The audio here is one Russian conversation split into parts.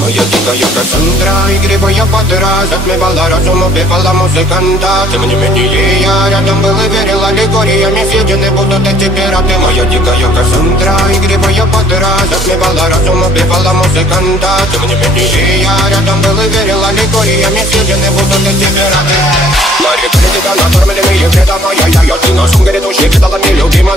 Моя дикая Кассандра, игривая подра Затмевала разум, убивала музыканта. Тем не менее я рядом был и верил Аллегориями съедены будут эти пираты. Моя дикая Кассандра, игривая подра Затмевала разум, убивала музыканта. Тем не менее я рядом был и верил Аллегориями съедены будут эти пираты. Мари критика, накормленные вредом Моя я, я, ты носом грядущий Предалами любима,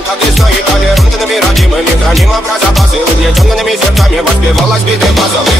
как и стоит Толерантными, родимыми, хранима про запасы Угнетенными сердцами воспевалась биты базовые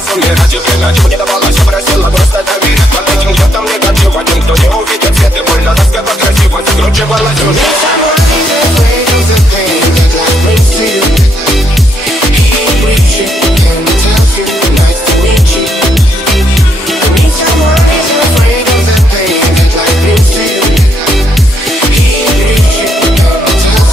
сил ломилась умирать И время не давалось, просила просто доверять Под этим где-то негатив Один, кто не увидит свет и больно Ласково красиво закручивалась Моя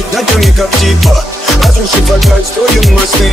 кричит над нами как типа Разрушить вокруг строим мосты.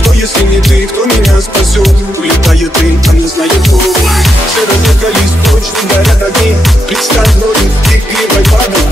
Кто если не ты, кто меня спасет? Улетает дым, а не знает кто Все разлегались прочь, горят огни. Представь ноги, ты гривой падал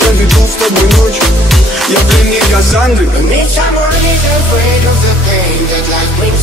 Проведу с тобой ночь. Я в плене Кассандры Meet someone who's afraid of the pain that life brings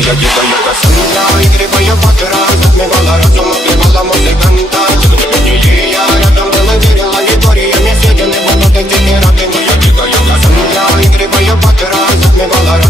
meet you. Моя дикая Кассандра, игривая подра Затмевала разум, убивала музыканта Тем не менее я рядом был и верил Аллегориями съедены будут эти пираты Моя дикая Кассандра, игривая подра Затмевала разум, убивала музыканта